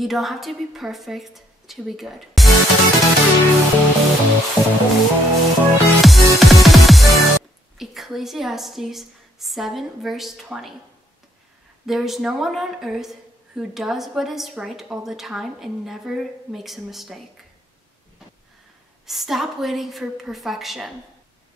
You don't have to be perfect to be good. Ecclesiastes 7, verse 20. There is no one on earth who does what is right all the time and never makes a mistake. Stop waiting for perfection.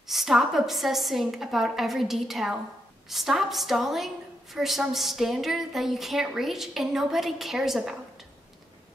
Stop obsessing about every detail. Stop stalling for some standard that you can't reach and nobody cares about.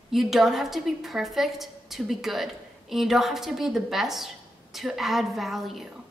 You don't have to be perfect to be good, and you don't have to be the best to add value.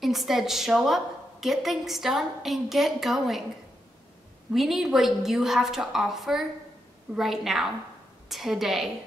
Instead, show up, get things done, and get going. We need what you have to offer right now, today.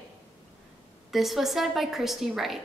This was said by Christy Wright.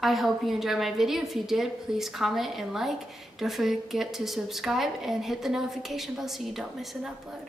I hope you enjoyed my video. If you did, please comment and like. Don't forget to subscribe and hit the notification bell so you don't miss an upload.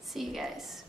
See you guys.